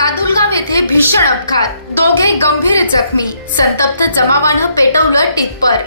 दादुलगाव येथे भीषण अपघात. दोघे गंभीर जखमी. संतप्त जमावानं पेटवलं टिप्पर.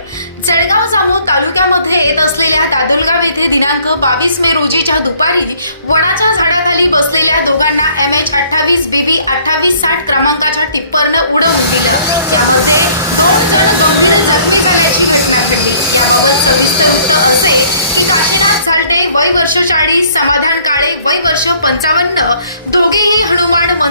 जळगाव जामो तालुक्यामध्ये येत असलेल्या दादुलगाव येथे दिनांक बावीस मे रोजीच्या दुपारी वडाच्या झाडाखाली बसलेल्या दोघांना एम एच अठ्ठावीस बीबी अठ्ठावीस साठ क्रमांकाच्या टिप्परनं उडवून दिलं. त्यामध्ये दोन जण गंभीर जखमी झाल्याची घटना घडली. याबाबत सविस्तर वृत्त असे की काशीनाथ झालटे वय वर्ष चाळीस समाधान काळे वय वर्ष पंचावन्न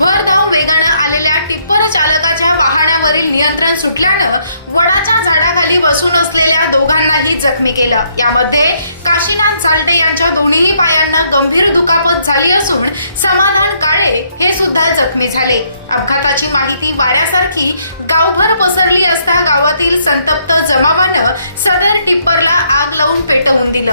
भरधाव वेगानं आलेल्या टिप्पर चालकाच्या वाहनावरील नियंत्रण सुटल्यानं वडाच्या झाडाखाली बसून असलेल्या दोघांनाही जखमी केलं. यामध्ये काशीनाथ चालटे यांच्या दोन्ही पायांना गंभीर दुखापत झाली असून समाधान काळे हे सुद्धा जखमी झाले. अपघाताची माहिती वाऱ्यासारखी गावभर पसरली असता गावातील संतप्त जमावानं सदर टिप्परला आग लावून पेटवून दिलं.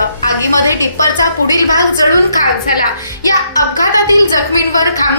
आगीमध्ये टिप्परचा पुढील भाग जळून खाक झाला. या अपघातातील जखमींवर काम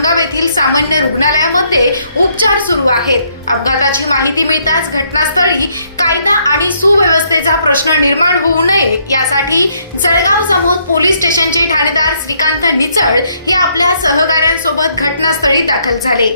सामान्य रुग्णालयामध्ये उपचार सुरू आहेत. अपघाताची माहिती मिळताच घटनास्थळी कायदा आणि सुव्यवस्थेचा प्रश्न निर्माण होऊ नये यासाठी जळगाव समोर पोलीस स्टेशनचे ठाणेदार श्रीकांत निचळ हे आपल्या सहकाऱ्यांसोबत घटनास्थळी दाखल झाले.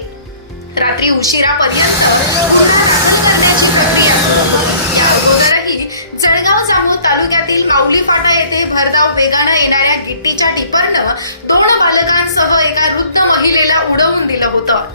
रात्री उशिरापर्यंत गुन्हा दाखल करण्याची प्रक्रिया सुरू होती. या अगोदरही जळगाव जामोद तालुक्यातील माऊली फाटा येथे भरधाव वेगानं येणाऱ्या गिट्टीच्या टिपरनं दोन बालकांसह एका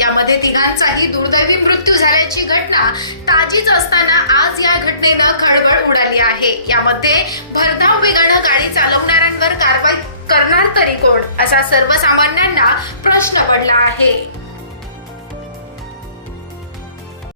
यामध्ये तिघांचाही दुर्दैवी मृत्यू झाल्याची घटना ताजीच असताना आज या घटनेनं खळबळ उडाली आहे. यामध्ये भरधाव वेगानं गाडी चालवणाऱ्यांवर कारवाई करणार तरी कोण? असा सर्वसामान्यांना प्रश्न पडला आहे.